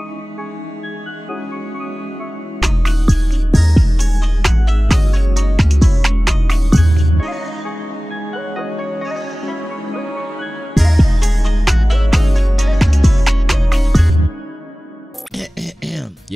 thank you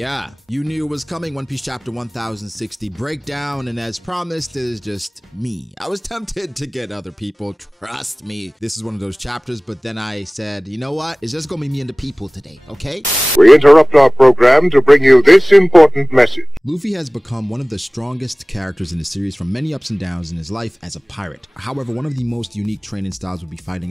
Yeah, you knew it was coming. One Piece Chapter 1060 breakdown, and as promised, it is just me. I was tempted to get other people. Trust me, this is one of those chapters, but then I said, you know what? It's just gonna be me and the people today, okay? We interrupt our program to bring you this important message. Luffy has become one of the strongest characters in the series from many ups and downs in his life as a pirate. However, one of the most unique training styles would be fighting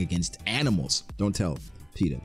against animals. Don't tell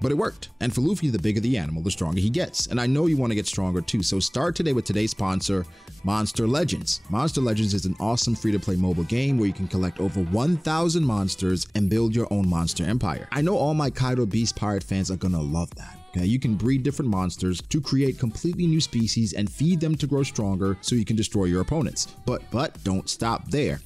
But it worked. And for Luffy, the bigger the animal, the stronger he gets. And I know you want to get stronger too. So start today with today's sponsor, Monster Legends. Monster Legends is an awesome free-to-play mobile game where you can collect over 1,000 monsters and build your own monster empire. I know all my Kaido Beast Pirate fans are gonna love that. Okay, you can breed different monsters to create completely new species and feed them to grow stronger so you can destroy your opponents. But but don't stop there.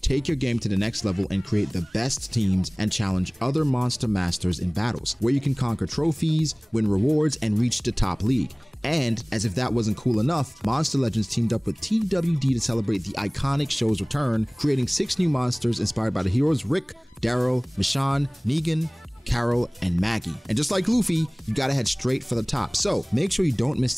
Take your game to the next level and create the best teams and challenge other monster masters in battles where you can conquer trophies, win rewards, and reach the top league. And as if that wasn't cool enough, Monster Legends teamed up with TWD to celebrate the iconic show's return, creating six new monsters inspired by the heroes Rick, Daryl, Michonne, Negan, Carol, and Maggie. And just like Luffy, you gotta head straight for the top. So make sure you don't miss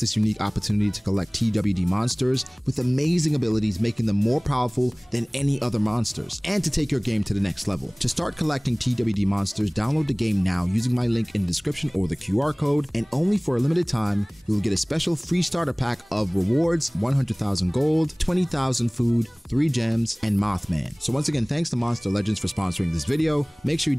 this unique opportunity to collect TWD monsters with amazing abilities, making them more powerful than any other monsters, and to take your game to the next level. To start collecting TWD monsters, download the game now using my link in the description or the QR code, and only for a limited time, you will get a special free starter pack of rewards, 100,000 gold, 20,000 food, 3 gems, and Mothman. So once again, thanks to Monster Legends for sponsoring this video. Make sure you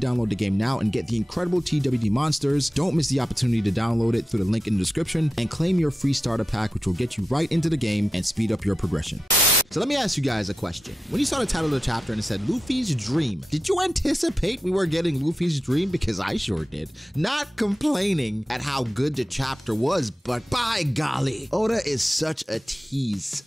download the game now and get the incredible TWD monsters. Don't miss the opportunity to download it through the link in the description and claim your free starter pack, which will get you right into the game and speed up your progression. So let me ask you guys a question. When you saw the title of the chapter and it said Luffy's Dream, did you anticipate we were getting Luffy's Dream? Because I sure did. Not complaining at how good the chapter was, but by golly, Oda is such a tease.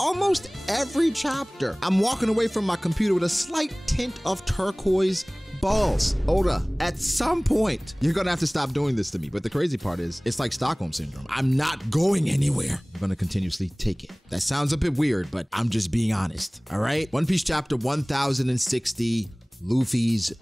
Almost every chapter, I'm walking away from my computer with a slight tint of turquoise balls. Oda, at some point, you're gonna have to stop doing this to me. But the crazy part is, it's like Stockholm Syndrome. I'm not going anywhere. I'm gonna continuously take it. That sounds a bit weird, but I'm just being honest, all right? One Piece chapter 1060, Luffy's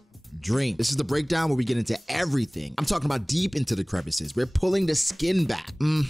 dream. This is the breakdown where we get into everything. I'm talking about deep into the crevices. We're pulling the skin back. Mm.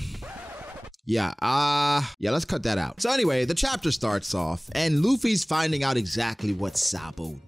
Yeah, uh, yeah, let's cut that out. So anyway, the chapter starts off and Luffy's finding out exactly what Sabo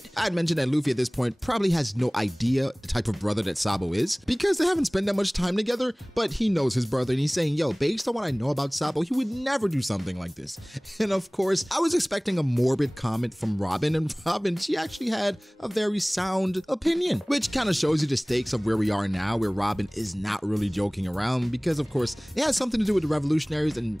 I'd mentioned that Luffy at this point probably has no idea the type of brother that Sabo is because they haven't spent that much time together, but he knows his brother and he's saying, yo, based on what I know about Sabo, he would never do something like this. And of course, I was expecting a morbid comment from Robin and Robin, she actually had a very sound opinion, which kind of shows you the stakes of where we are now, where Robin is not really joking around because of course it has something to do with the revolutionaries and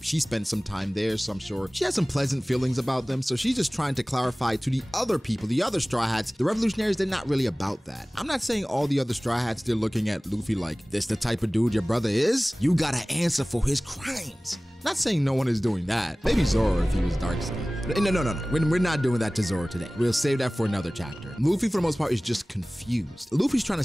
she spent some time there, so I'm sure she has some pleasant feelings about them. So she's just trying to clarify to the other people, the other Straw Hats, the revolutionaries, they're not really about that. I'm not saying all the other Straw Hats, they're looking at Luffy like, this the type of dude your brother is? You gotta answer for his crimes. Not saying no one is doing that. Maybe Zoro if he was dark skinned. No, no, no, no. We're, we're not doing that to Zoro today. We'll save that for another chapter. Luffy, for the most part, is just confused. Luffy's trying to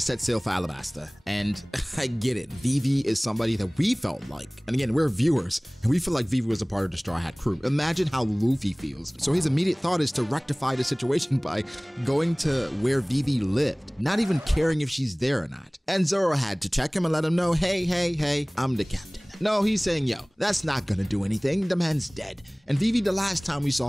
set sail for Alabasta. And I get it. Vivi is somebody that we felt like. And again, we're viewers. And we feel like Vivi was a part of the Straw Hat crew. Imagine how Luffy feels. So his immediate thought is to rectify the situation by going to where Vivi lived. Not even caring if she's there or not. And Zoro had to check him and let him know, hey, hey, hey, I'm the captain. No, he's saying, yo, that's not gonna do anything. The man's dead. And Vivi, the last time we saw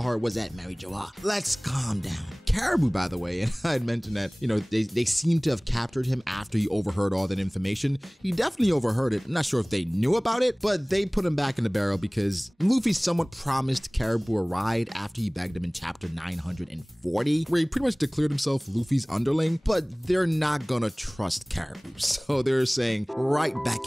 her was at Mary Joa. Let's calm down. Caribou, by the way, and I had mentioned that, you know, they, they seem to have captured him after he overheard all that information. He definitely overheard it. I'm not sure if they knew about it, but they put him back in the barrel because Luffy somewhat promised Caribou a ride after he begged him in chapter 940, where he pretty much declared himself Luffy's underling, but they're not gonna trust Caribou. So they're saying, right back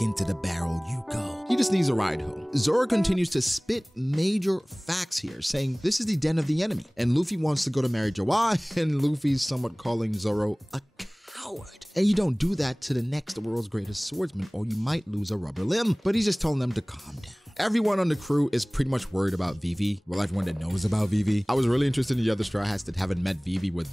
into the barrel you go. He just needs a ride home. Zoro continues to spit major facts here, saying this is the den of the enemy, and Luffy wants to go to Mary Joa, and Luffy's somewhat calling Zoro a coward. And you don't do that to the next world's greatest swordsman, or you might lose a rubber limb. But he's just telling them to calm down. Everyone on the crew is pretty much worried about Vivi. Well, everyone that knows about Vivi. I was really interested in the other Straw Hats that haven't met Vivi, what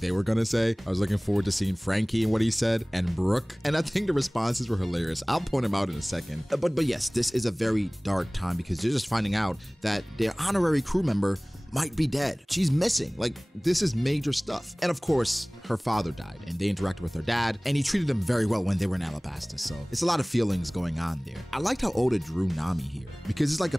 they were gonna say. I was looking forward to seeing Franky and what he said, and Brook. And I think the responses were hilarious. I'll point them out in a second. But but yes, this is a very dark time because they're just finding out that their honorary crew member might be dead. She's missing. Like, this is major stuff. And of course, her father died and they interacted with her dad and he treated them very well when they were in Alabasta. So it's a lot of feelings going on there. I liked how Oda drew Nami here because it's like a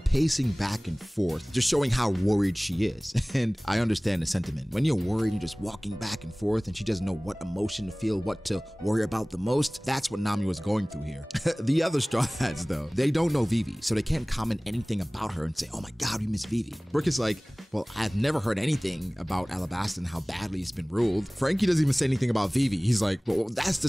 pacing back and forth, just showing how worried she is. And I understand the sentiment. When you're worried, you're just walking back and forth and she doesn't know what emotion to feel, what to worry about the most. That's what Nami was going through here. the other Straw Hats, though, they don't know Vivi, so they can't comment anything about her and say, oh my God, we miss Vivi. Brook is like, well, I've never heard anything about Alabasta and how badly it's been ruled. Franky doesn't even say anything about Vivi. He's like, well, that's the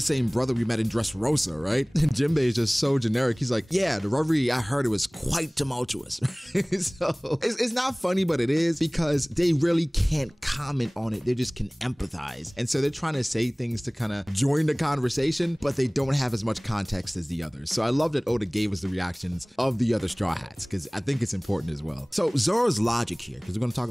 same brother we met in Dressrosa, right? And Jinbei is just so generic. He's like, yeah, the reverie I heard it was quite tumultuous. so it's, it's not funny, but it is because they really can't comment on it. They just can empathize. And so they're trying to say things to kind of join the conversation, but they don't have as much context as the others. So I love that Oda gave us the reactions of the other Straw Hats because I think it's important as well. So Zoro's logic here, because we're going to talk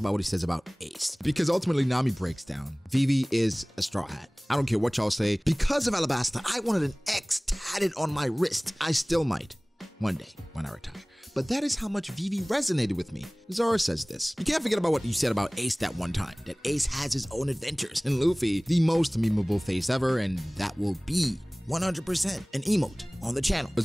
about what he says about Ace. Because ultimately Nami breaks down. Vivi is a Straw Hat. I don't care what y'all say. Because of Alabasta, I wanted an X tatted on my wrist. I still might one day when I retire. But that is how much Vivi resonated with me. Zoro says this. You can't forget about what you said about Ace that one time, that Ace has his own adventures, and Luffy, the most memeable face ever, and that will be 100% an emote on the channel. But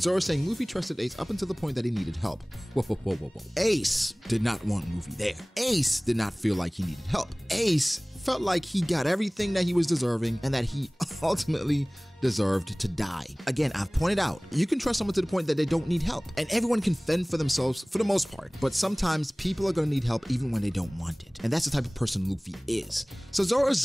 Zoro saying Luffy trusted Ace up until the point that he needed help. Whoa, whoa, whoa, whoa, whoa. Ace did not want Luffy there. Ace did not feel like he needed help. Ace felt like he got everything that he was deserving and that he ultimately deserved to die. Again, I've pointed out, you can trust someone to the point that they don't need help, and everyone can fend for themselves for the most part, but sometimes people are gonna need help even when they don't want it. And that's the type of person Luffy is. So Zoro's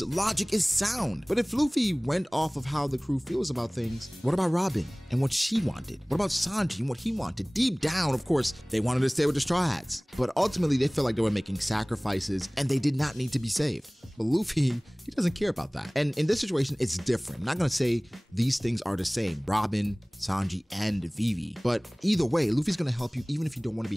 logic is sound, but if Luffy went off of how the crew feels about things, what about Robin and what she wanted? What about Sanji and what he wanted? Deep down, of course, they wanted to stay with the Straw Hats, but ultimately they felt like they were making sacrifices and they did not need to be saved. But Luffy, he doesn't care about that. And in this situation, it's different. I'm not gonna say these things are the same. Robin, Sanji, and Vivi. But either way, Luffy's gonna help you even if you don't want to be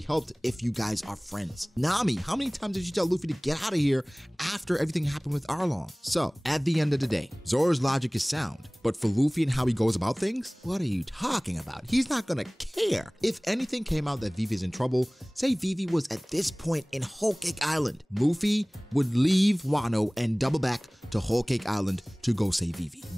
helped if you guys are friends. Nami, how many times did you tell Luffy to get out of here after everything happened with Arlong? So, at the end of the day, Zoro's logic is sound. But for Luffy and how he goes about things, what are you talking about? He's not gonna care. If anything came out that Vivi's in trouble, say Vivi was at this point in Whole Cake Island, Luffy would leave Wano and double back to Whole Cake Island to go save Vivi.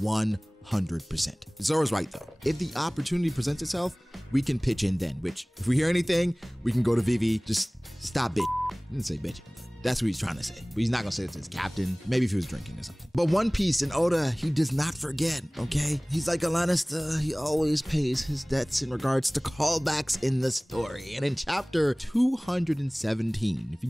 100%. Zoro's right though. If the opportunity presents itself, we can pitch in then, which if we hear anything, we can go to Vivi, just stop bitch. He didn't say bitch. That's what he's trying to say. But he's not gonna say it to his captain. Maybe if he was drinking or something. But One Piece and Oda, he does not forget, okay? He's like a Lannister. Uh, he always pays his debts in regards to callbacks in the story. And in chapter 217, if you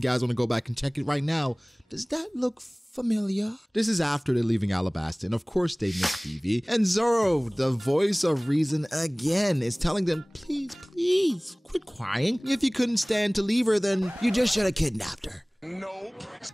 guys want to go back and check it right now, does that look familiar? This is after they're leaving Alabasta, and of course they miss Vivi. And Zoro, the voice of reason again, is telling them, please, please, quit crying. If you couldn't stand to leave her, then you just should have kidnapped her. Nope.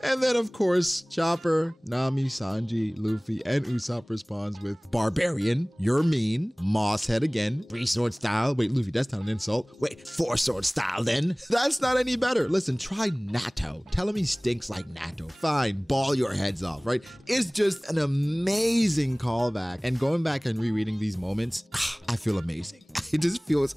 And then, of course, Chopper, Nami, Sanji, Luffy, and Usopp responds with Barbarian, you're mean, Moss head again, three sword style. Wait, Luffy, that's not an insult. Wait, four sword style then? That's not any better. Listen, try Natto. Tell him he stinks like Natto. Fine, ball your heads off, right? It's just an amazing callback. And going back and rereading these moments, I feel amazing. It just feels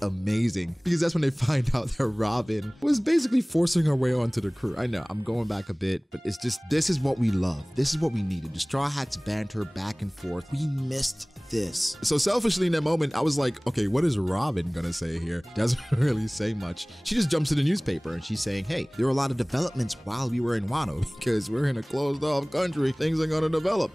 amazing because that's when they find out that Robin was basically forcing her way onto the crew. I know I'm going back a bit, but it's just this is what we love. This is what we needed. The Straw Hats banter back and forth. We missed this. So selfishly in that moment, I was like, okay, what is Robin gonna say here? Doesn't really say much. She just jumps to the newspaper and she's saying, hey, there were a lot of developments while we were in Wano because we're in a closed off country. Things are gonna develop.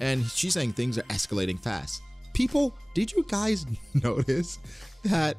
And she's saying things are escalating fast. People, did you guys notice that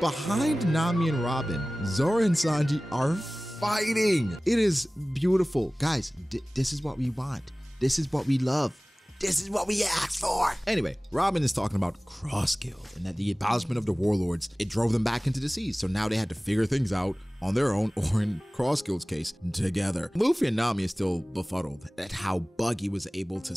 behind Nami and Robin, Zoro and Sanji are fighting? It is beautiful. Guys, this is what we want. This is what we love. This is what we asked for. Anyway, Robin is talking about Cross Guild and that the abolishment of the warlords, it drove them back into the seas. So now they had to figure things out on their own or in Cross Guild's case, together. Luffy and Nami are still befuddled at how Buggy was able to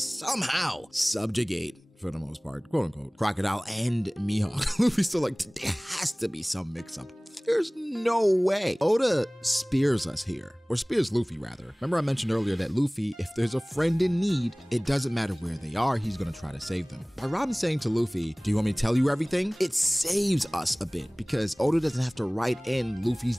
somehow subjugate for the most part, quote unquote, Crocodile and Mihawk. Luffy's still like, there has to be some mix up. There's no way. Oda spears us here, or spears Luffy rather. Remember I mentioned earlier that Luffy, if there's a friend in need, it doesn't matter where they are, he's gonna try to save them. By Robin saying to Luffy, do you want me to tell you everything? It saves us a bit because Oda doesn't have to write in Luffy's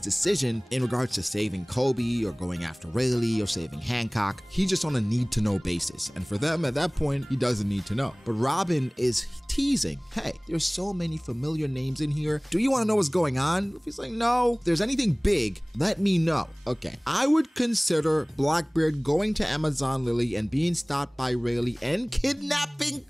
decision in regards to saving Kobe or going after Rayleigh or saving Hancock. He's just on a need to know basis. And for them at that point, he doesn't need to know. But Robin is teasing, hey, there's so many familiar names in here. Do you want to know what's going on? Luffy's like, no. If there's anything big, let me know. Okay. I would consider Blackbeard going to Amazon Lily and being stopped by Rayleigh and kidnapping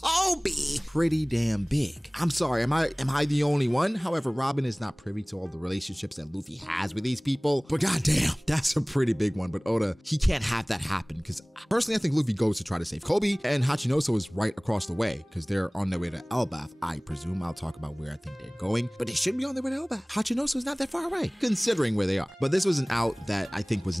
Kobe pretty damn big. I'm sorry, am I am I the only one? However, Robin is not privy to all the relationships that Luffy has with these people. But goddamn, that's a pretty big one. But Oda, he can't have that happen because personally, I think Luffy goes to try to save Kobe, and Hachinosu is right across the way because they're on their way to Elbaf. I presume I'll talk about where I think they're going, but they should be on their way to Elbaf. Hachinosu is not that far away, considering where they are. But this was an out that I think was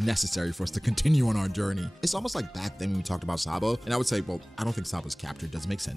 necessary for us to continue on our journey. It's almost like back then when we talked about Sabo, and I would say, well, I don't think Sabo's captured. Doesn't make sense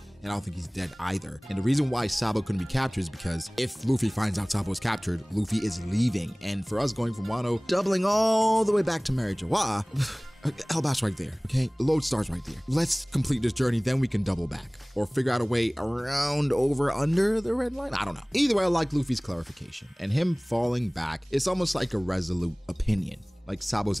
and I don't think he's dead either. And the reason why Sabo couldn't be captured is because if Luffy finds out Sabo is captured, Luffy is leaving. And for us going from Wano, doubling all the way back to Mary Joa, Elbaf's right there, okay? Lodestar's right there. Let's complete this journey, then we can double back. Or figure out a way around, over, under the red line. I don't know. Either way, I like Luffy's clarification. And him falling back, it's almost like a resolute opinion like Sabo's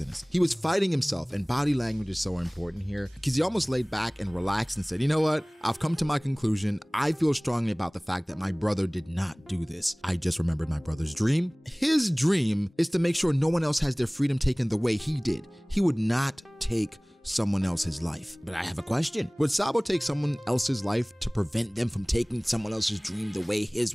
innocent. He was fighting himself, and body language is so important here because he almost laid back and relaxed and said, You know what? I've come to my conclusion. I feel strongly about the fact that my brother did not do this. I just remembered my brother's dream. His dream is to make sure no one else has their freedom taken the way he did. He would not take someone else's life. But I have a question. Would Sabo take someone else's life to prevent them from taking someone else's dream the way his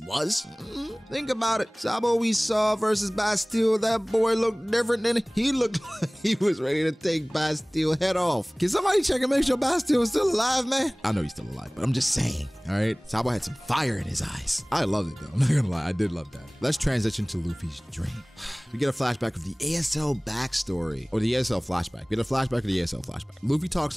was? Mm, think about it. Sabo we saw versus Bastille, that boy looked different than he looked like he was ready to take Bastille head off. Can somebody check and make sure Bastille is still alive, man? I know he's still alive, but I'm just saying. All right, Sabo had some fire in his eyes. I loved it though. I'm not gonna lie, I did love that. Let's transition to Luffy's dream. We get a flashback of the ASL backstory, or the ASL flashback. We get a flashback of the ASL flashback. Luffy talks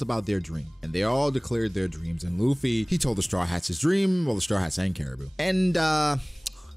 about their dream, and they all declared their dreams. And Luffy, he told the Straw Hats his dream, well, the Straw Hats and Caribou. And uh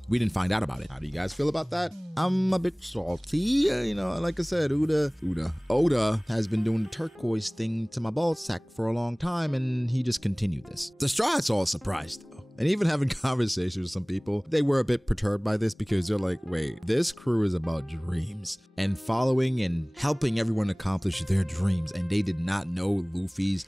we didn't find out about it. How do you guys feel about that? I'm a bit salty. You know, like I said, Uda, Uda, Oda has been doing the turquoise thing to my ball sack for a long time, and he just continued this. The Straw Hats all surprised and even having conversations with some people, they were a bit perturbed by this because they're like, wait, this crew is about dreams and following and helping everyone accomplish their dreams. And they did not know Luffy's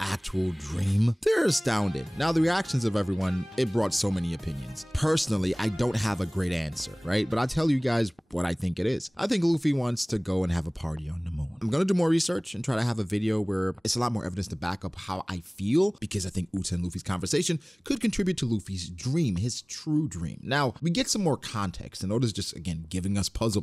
actual dream. They're astounded. Now, the reactions of everyone, it brought so many opinions. Personally, I don't have a great answer, right? But I'll tell you guys what I think it is. I think Luffy wants to go and have a party on the moon. I'm gonna do more research and try to have a video where it's a lot more evidence to back up how I feel because I think Uta and Luffy's conversation could contribute to Luffy's dream, his true dream. Now, we get some more context, and Oda's just, again, giving us puzzle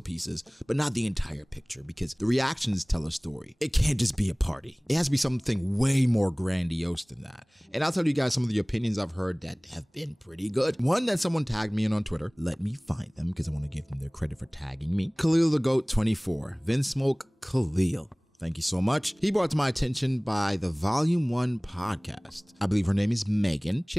pieces, but not the entire picture because the reactions tell a story. It can't just be a party, it has to be something way more grandiose than that. And I'll tell you guys some of the opinions I've heard that have been pretty good. One that someone tagged me in on Twitter. Let me find them because I want to give them their credit for tagging me. Khalil the Goat 24, Vinsmoke Khalil. Thank you so much. He brought to my attention by the Volume 1 podcast. I believe her name is Megan. She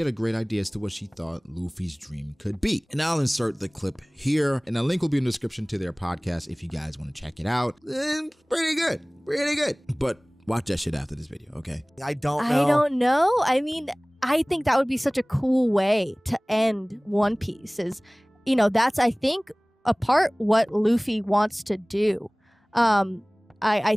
had a great idea as to what she thought Luffy's dream could be. And I'll insert the clip here, and a link will be in the description to their podcast if you guys want to check it out. And pretty good. Pretty good. But watch that shit after this video, okay? I don't know. I don't know. I mean, I think that would be such a cool way to end One Piece. Is you know that's I think a part what Luffy wants to do. Um, I I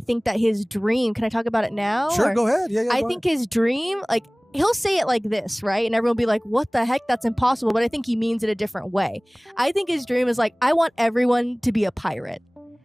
think that his dream. Can I talk about it now? Sure, or- go ahead. Yeah, yeah. I go think his dream, like he'll say it like this, right? And everyone will be like, "What the heck? That's impossible." But I think he means it a different way. I think his dream is like, I want everyone to be a pirate.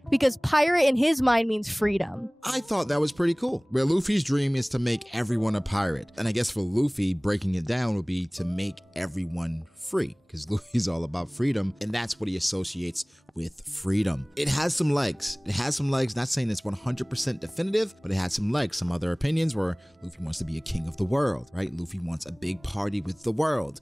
Because pirate in his mind means freedom. I thought that was pretty cool. Where Luffy's dream is to make everyone a pirate. And I guess for Luffy, breaking it down would be to make everyone free. Because Luffy's all about freedom, and that's what he associates with freedom. It has some legs. It has some legs, not saying it's 100% definitive, but it has some legs. Some other opinions where Luffy wants to be a king of the world, right? Luffy wants a big party with the world.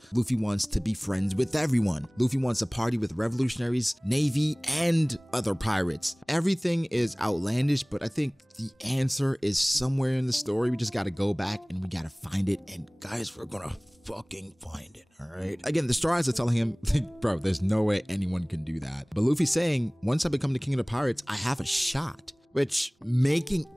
Luffy wants to be friends with everyone. Luffy wants a party with revolutionaries, navy, and other pirates. Everything is outlandish, but I think the answer is somewhere in the story. We just got to go back and we got to find it. And guys, we're going to fucking find it. All right. Again, the Straw Hats are telling him, bro, there's no way anyone can do that. But Luffy's saying, once I become the king of the pirates, I have a shot which making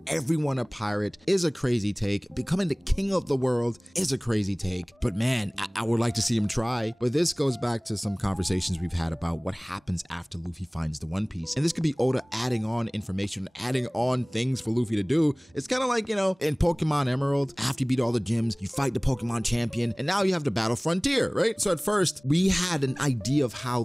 everyone a pirate is a crazy take. Becoming the king of the world is a crazy take. But man, I, I, would like to see him try. But this goes back to some conversations we've had about what happens after Luffy finds the One Piece. And this could be Oda adding on information, adding on things for Luffy to do. It's kind of like, you know, in Pokemon Emerald, after you beat all the gyms, you fight the Pokemon champion, and now you have to battle Frontier, right? So at first, we had an idea of how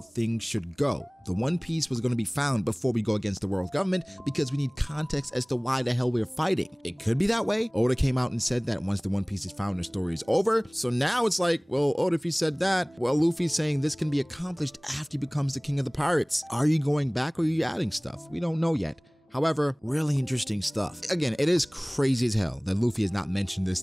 things should go the One Piece was going to be found before we go against the world government because we need context as to why the hell we're fighting. It could be that way. Oda came out and said that once the One Piece is found, the story is over. So now it's like, well, Oda, if you said that, well, Luffy's saying this can be accomplished after he becomes the king of the pirates. Are you going back or are you adding stuff? We don't know yet. However, really interesting stuff. Again, it is crazy as hell that Luffy has not mentioned this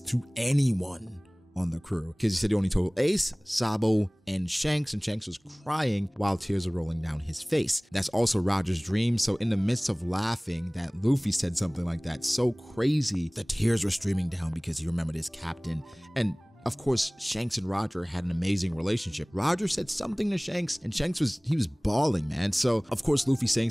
to anyone on the crew because he said he only told Ace, Sabo, and Shanks, and Shanks was crying while tears are rolling down his face. That's also Roger's dream. So, in the midst of laughing that Luffy said something like that, so crazy, the tears were streaming down because he remembered his captain. And of course, Shanks and Roger had an amazing relationship. Roger said something to Shanks, and Shanks was he was bawling, man. So of course, Luffy saying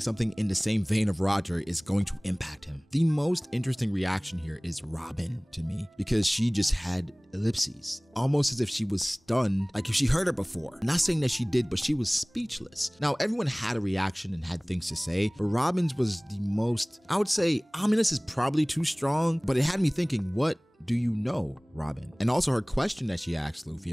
something in the same vein of Roger is going to impact him. The most interesting reaction here is Robin to me because she just had ellipses, almost as if she was stunned, like if she heard her before. Not saying that she did, but she was speechless. Now everyone had a reaction and had things to say, but Robin's was the most. I would say ominous is probably too strong, but it had me thinking, what do you know, Robin? And also her question that she asked Luffy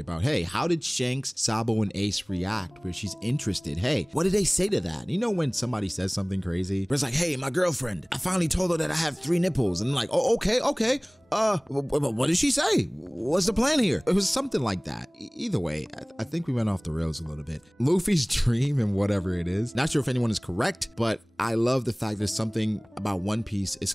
about, hey, how did Shanks, Sabo, and Ace react where she's interested? Hey, what did they say to that? You know when somebody says something crazy? Where it's like, hey, my girlfriend, I finally told her that I have three nipples. And I'm like, oh, okay, okay uh, what did she say? What's the plan here? It was something like that. either way, I, th I, think we went off the rails a little bit. Luffy's dream and whatever it is, not sure if anyone is correct, but I love the fact that something about One Piece. is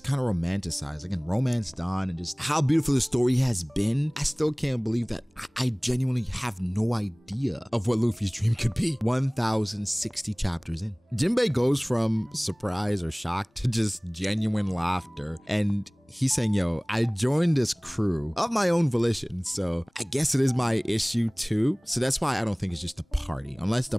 kind of romanticized. Again, romance done and just how beautiful the story has been. I still can't believe that I, genuinely have no idea of what Luffy's dream could be. 1,060 chapters in. Jinbei goes from surprise or shock to just genuine laughter. And he's saying, yo, I joined this crew of my own volition. So I guess it is my issue too. So that's why I don't think it's just a party. Unless the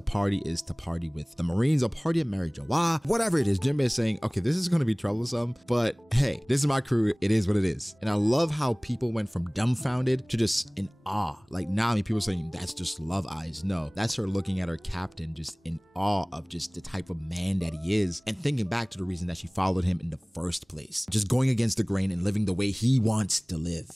party is to party with the Marines or party at Mary Joa, ah, whatever it is. Jinbei is saying, okay, this is going to be troublesome, but hey, this is my crew. It is what it is. And I love how people went from dumbfounded to just in awe. Like Nami, people saying that's just love eyes. No, that's her looking at her captain just in awe of just the type of man that he is and thinking back to the reason that she followed him in the first place. Just going against the grain and living the way he wants to live.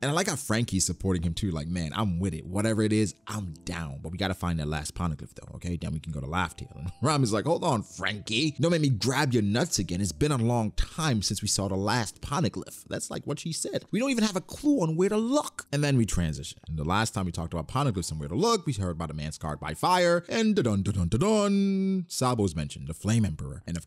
And I like how Franky's supporting him too. Like, man, I'm with it. Whatever it is, I'm down. But we got to find that last poneglyph though, okay? Then we can go to Laugh Tale. And Ram is like, hold on, Franky. Don't make me grab your nuts again. It's been a long time since we saw the last poneglyph. That's like what she said. We don't even have a clue on where to look. And then we transition. And the last time we talked about poneglyphs and where to look, we heard about a man scarred by fire. And da dun da dun da dun. Sabo's mentioned, the Flame Emperor. And of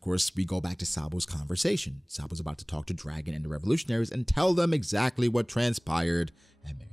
course, we go back to Sabo's conversation. Sabo's about to talk to Dragon and the Revolutionary and tell them exactly what transpired at Mary.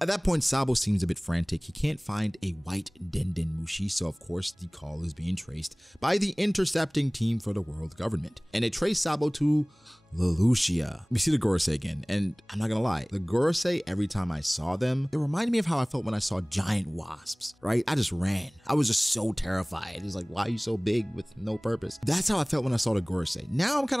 At that point, Sabo seems a bit frantic. He can't find a white Denden Mushi, so of course the call is being traced by the intercepting team for the world government. And they trace Sabo to Lulusia. We see the Gorosei again, and I'm not gonna lie, the Gorosei, every time I saw them, it reminded me of how I felt when I saw giant wasps, right? I just ran. I was just so terrified. It was like, why are you so big with no purpose? That's how I felt when I saw the Gorosei. Now I'm kind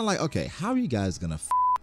of like, okay, how are you guys gonna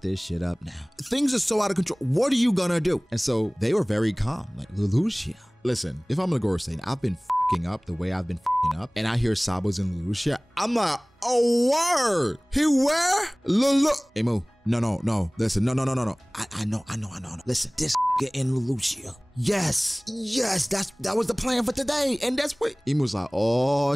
this shit up now. Things are so out of control. What are you gonna do? And so they were very calm, like Lulusia. Listen, if I'm gonna saying I've been fucking up the way I've been fucking up, and I hear Sabos and Lulusia, I'm like, oh word, he where? Lulu. Hey Mo, no, no, no. Listen, no, no, no, no, no. I, I know, I know, I know. Listen, this in Lulusia. Yes, yes, that's that was the plan for today. And that's what Imu's like, oh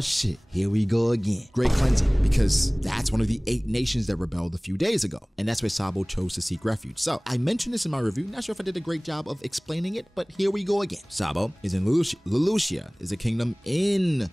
shit, here we go again. Great cleansing, because that's one of the eight nations that rebelled a few days ago. And that's where Sabo chose to seek refuge. So I mentioned this in my review. Not sure if I did a great job of explaining it, but here we go again. Sabo is in Lulusia. Lulusia is a kingdom in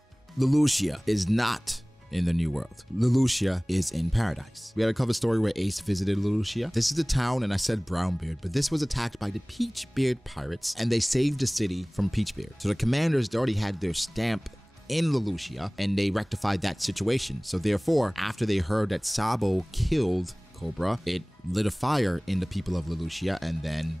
Lulusia is not in the New World. Lulusia is in paradise. We had a cover story where Ace visited Lulusia. This is the town, and I said Brownbeard, but this was attacked by the Peachbeard pirates, and they saved the city from Peachbeard. So the commanders already had their stamp in Lulusia, and they rectified that situation. So therefore, after they heard that Sabo killed Cobra, it lit a fire in the people of Lulusia, and then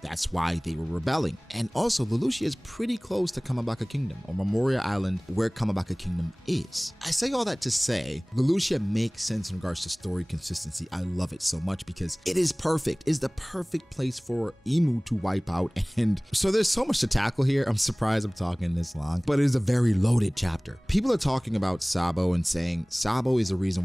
that's why they were rebelling. And also, Lulusia is pretty close to Kamabaka Kingdom, or Momoiro Island, where Kamabaka Kingdom is. I say all that to say, Lulusia makes sense in regards to story consistency. I love it so much because it is perfect. It's the perfect place for Imu to wipe out. And so there's so much to tackle here. I'm surprised I'm talking this long, but it is a very loaded chapter. People are talking about Sabo and saying Sabo is the reason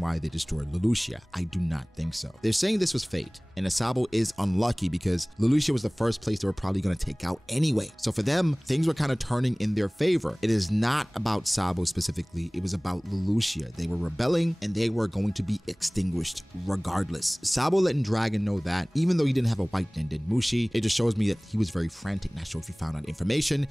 why they destroyed Lulusia. I do not think so. They're saying this was fate, and Asabo is unlucky because Lulusia was the first place they were probably going to take out anyway. So for them, things were kind of turning in their favor. It is not about Sabo specifically, it was about Lulusia. They were rebelling and they were going to be extinguished regardless. Sabo letting Dragon know that, even though he didn't have a white Denden Mushi, it just shows me that he was very frantic. Not sure if he found out information,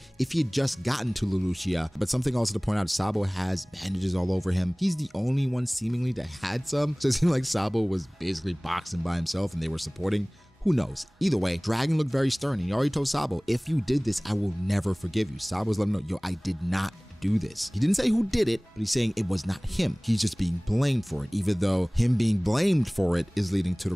if he had just gotten to Lulusia. But something also to point out, Sabo has bandages all over him. He's the only one seemingly that had some. So it seemed like Sabo was basically boxing by himself and they were supporting. Who knows? Either way, Dragon looked very stern and already told Sabo, if you did this, I will never forgive you. Sabo's letting him know, yo, I did not do this. He didn't say who did it, but he's saying it was not him. He's just being blamed for it, even though him being blamed for it is leading to the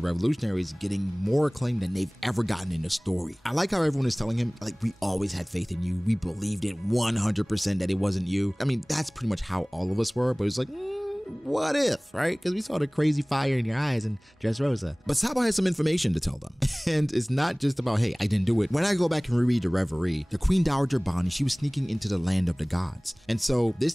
revolutionaries getting more acclaim than they've ever gotten in the story. I like how everyone is telling him, like, we always had faith in you. We believed it 100% that it wasn't you. I mean, that's pretty much how all of us were, but it's like, mm, what if, right? Because we saw the crazy fire in your eyes and Dressrosa. But Sabo has some information to tell them. And it's not just about, hey, I didn't do it. When I go back and reread the Reverie, the Queen Dowager Bonney, she was sneaking into the land of the gods. And so this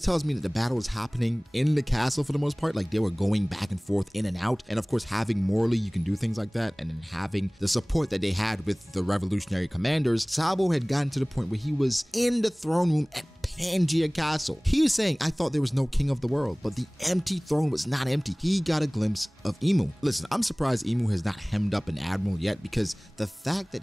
tells me that the battle is happening in the castle for the most part. Like they were going back and forth in and out. And of course, having Morley, you can do things like that. And then having the support that they had with the revolutionary commanders, Sabo had gotten to the point where he was in the throne room at Pangaea Castle. He was saying, I thought there was no king of the world, but the empty throne was not empty. He got a glimpse of Imu. Listen, I'm surprised Imu has not hemmed up an admiral yet because the fact that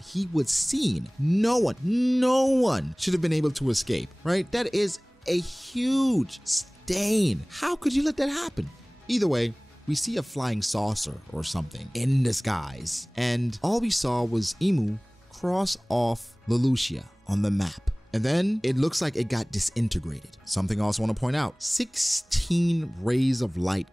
he was seen, no one, no one should have been able to escape, right? That is a huge stain. How could you let that happen? Either way, we see a flying saucer or something in skies, and all we saw was Imu cross off Lulusia on the map. And then it looks like it got disintegrated. Something I also want to point out 16 rays of light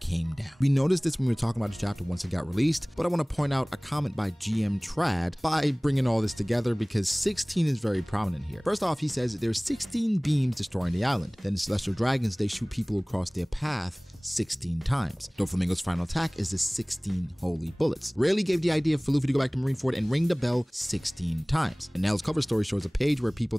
came down. We noticed this when we were talking about the chapter once it got released, but I want to point out a comment by GM Trad by bringing all this together because 16 is very prominent here. First off, he says there's 16 beams destroying the island. Then the Celestial Dragons, they shoot people across their path 16 times. Doflamingo's final attack is the 16 holy bullets. Rayleigh gave the idea for Luffy to go back to Marineford and ring the bell 16 times. And Enel's cover story shows a page where people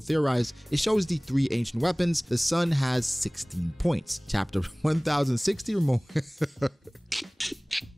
theorize it shows the three ancient weapons. The sun has 16 points. Chapter 1060 remote.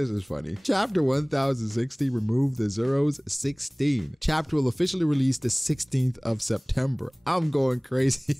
This is funny. Chapter 1060 remove the zeros 16. Chapter will officially release the 16th of September. I'm going crazy.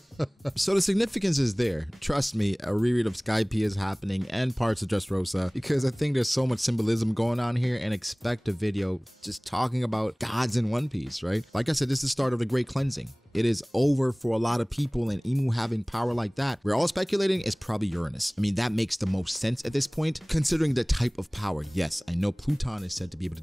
so the significance is there. Trust me, a reread of Skypiea is happening and parts of Dressrosa because I think there's so much symbolism going on here and expect a video just talking about gods in One Piece, right? Like I said, this is the start of the Great Cleansing. It is over for a lot of people and Imu having power like that. We're all speculating it's probably Uranus. I mean, that makes the most sense at this point, considering the type of power. Yes, I know Pluton is said to be able to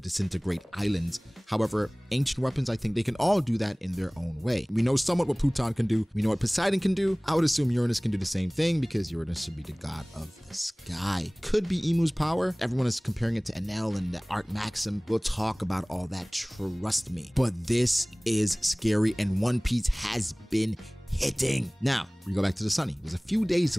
disintegrate islands. However, ancient weapons, I think they can all do that in their own way. We know somewhat what Pluton can do. We know what Poseidon can do. I would assume Uranus can do the same thing because Uranus should be the god of the sky. Could be Imu's power. Everyone is comparing it to Enel and the Ark Maxim. We'll talk about all that, trust me. But this is scary and One Piece has been hitting. Now, we go back to the sunny. It was a few days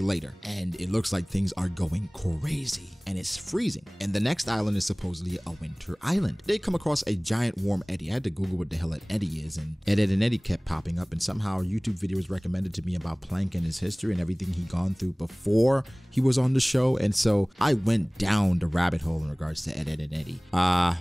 later, and it looks like things are going crazy, and it's freezing. And the next island is supposedly a winter island. They come across a giant warm eddy. I had to Google what the hell an eddy is, and Ed, Ed and Eddy kept popping up, and somehow a YouTube video was recommended to me about Plank and his history and everything he'd gone through before he was on the show, and so I went down the rabbit hole in regards to Ed, Ed and Eddy. Uh,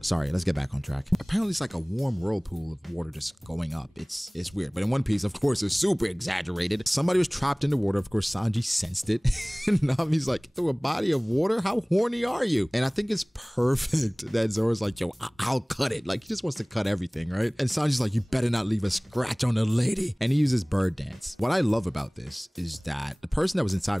sorry let's get back on track. Apparently it's like a warm whirlpool of water just going up. It's it's weird. But in one piece of course it's super exaggerated. Somebody was trapped in the water. Of course sanji sensed it. And nami's like through a body of water? How horny are you? And i think it's perfect that zoro's like yo I- i'll cut it. Like he just wants to cut everything right? And sanji's like you better not leave a scratch on the lady. And he uses bird dance. What i love about this is that the person that was inside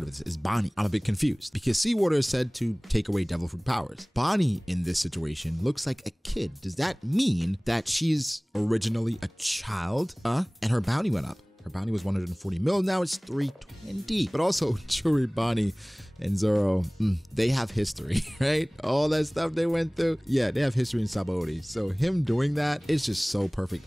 of this is Bonney. I'm a bit confused because seawater is said to take away devil fruit powers. Bonney in this situation looks like a kid. Does that mean that she's originally a child? Uh, and her bounty went up. Her bounty was 140 mil, now it's 320. But also, Jewelry Bonney and Zoro, mm, they have history, right? All that stuff they went through. Yeah, they have history in Sabaody. So him doing that is just so perfect.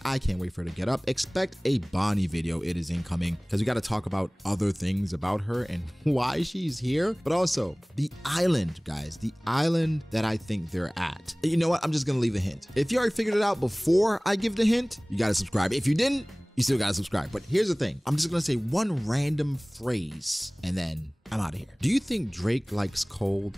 I can't wait for her to get up. Expect a Bonney video. It is incoming because we got to talk about other things about her and why she's here, but also the island, guys, the island that I think they're at. You know what? I'm just going to leave a hint. If you already figured it out before I give the hint, you got to subscribe. If you didn't, you still gotta subscribe. But here's the thing I'm just gonna say one random phrase and then I'm out of here. Do you think Drake likes cold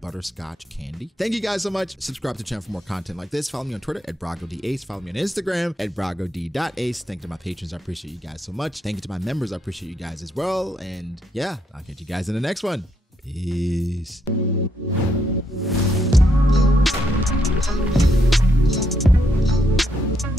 butterscotch candy? Thank you guys so much. Subscribe to the channel for more content like this. Follow me on Twitter at BragoDAce. Follow me on Instagram at BragoD.ace. Thank you to my patrons. I appreciate you guys so much. Thank you to my members. I appreciate you guys as well. And yeah, I'll catch you guys in the next one. Peace.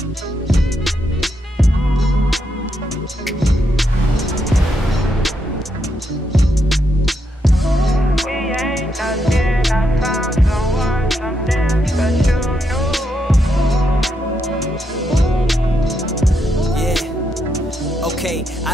We ain't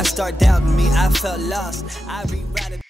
I start doubting me. I felt lost. I rewrite it.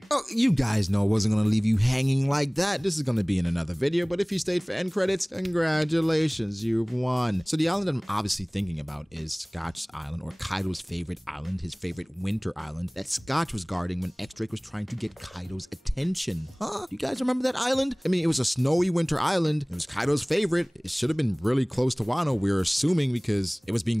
Oh, you guys know I wasn't gonna leave you hanging like that. This is gonna be in another video, but if you stayed for end credits, congratulations, you've won. So the island I'm obviously thinking about is Scotch's Island, or Kaido's favorite island, his favorite winter island that Scotch was guarding when X-Drake was trying to get Kaido's attention. Huh? You guys remember that island? I mean, it was a snowy winter island. It was Kaido's favorite. It should have been really close to Wano, we're assuming, because it was being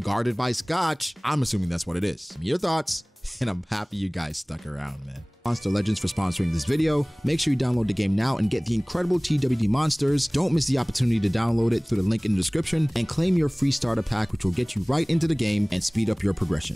guarded by Scotch. I'm assuming that's what it is. Your thoughts? And I'm happy you guys stuck around, man. Monster Legends for sponsoring this video. Make sure you download the game now and get the incredible TWD monsters. Don't miss the opportunity to download it through the link in the description and claim your free starter pack, which will get you right into the game and speed up your progression.